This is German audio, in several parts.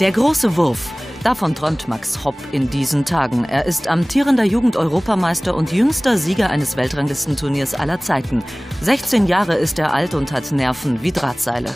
Der große Wurf. Davon träumt Max Hopp in diesen Tagen. Er ist amtierender Jugend-Europameister und jüngster Sieger eines Weltranglistenturniers aller Zeiten. 16 Jahre ist er alt und hat Nerven wie Drahtseile.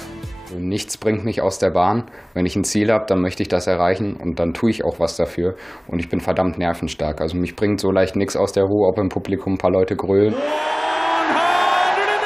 Nichts bringt mich aus der Bahn. Wenn ich ein Ziel habe, dann möchte ich das erreichen und dann tue ich auch was dafür. Und ich bin verdammt nervenstark. Also mich bringt so leicht nichts aus der Ruhe, ob im Publikum ein paar Leute grölen.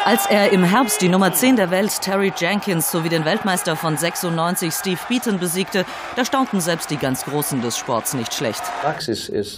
Als er im Herbst die Nummer 10 der Welt Terry Jenkins sowie den Weltmeister von 96 Steve Beaton besiegte, da staunten selbst die ganz Großen des Sports nicht schlecht.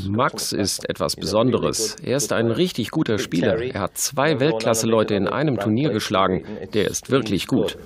Max ist etwas Besonderes. Er ist ein richtig guter Spieler. Er hat zwei Weltklasse-Leute in einem Turnier geschlagen. Der ist wirklich gut.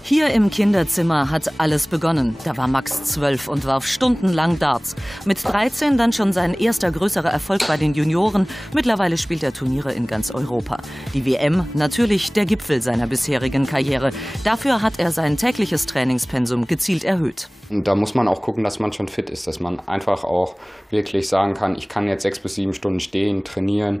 Hier im Kinderzimmer hat alles begonnen. Da war Max zwölf und warf stundenlang Darts. Mit 13 dann schon sein erster größerer Erfolg bei den Junioren. Mittlerweile spielt er Turniere in ganz Europa. Die WM natürlich der Gipfel seiner bisherigen Karriere. Dafür hat er sein tägliches Trainingspensum gezielt erhöht. Und da muss man auch gucken, dass man schon fit ist, dass man einfach auch wirklich sagen kann, ich kann jetzt sechs bis sieben Stunden stehen, trainieren,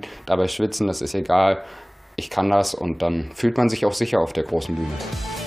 dabei schwitzen, das ist egal ich kann das und dann fühlt man sich auch sicher auf der großen Bühne.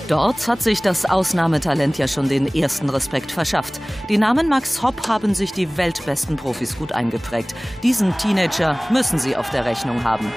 Dort hat sich das Ausnahmetalent ja schon den ersten Respekt verschafft. Die Namen Max Hopp haben sich die weltbesten Profis gut eingeprägt. Diesen Teenager müssen sie auf der Rechnung haben.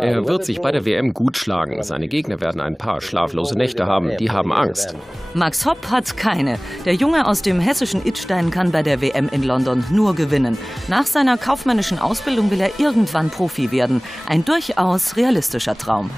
Er wird sich bei der WM gut schlagen. Seine Gegner werden ein paar schlaflose Nächte haben. Die haben Angst. Max Hopp hat keine. Der Junge aus dem hessischen Idstein kann bei der WM in London nur gewinnen. Nach seiner kaufmännischen Ausbildung will er irgendwann Profi werden. Ein durchaus realistischer Traum.